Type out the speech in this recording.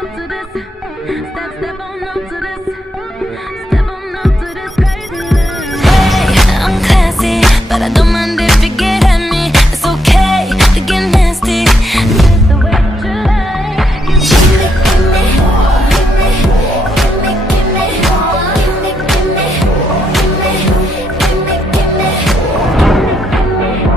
on to this. Step, step on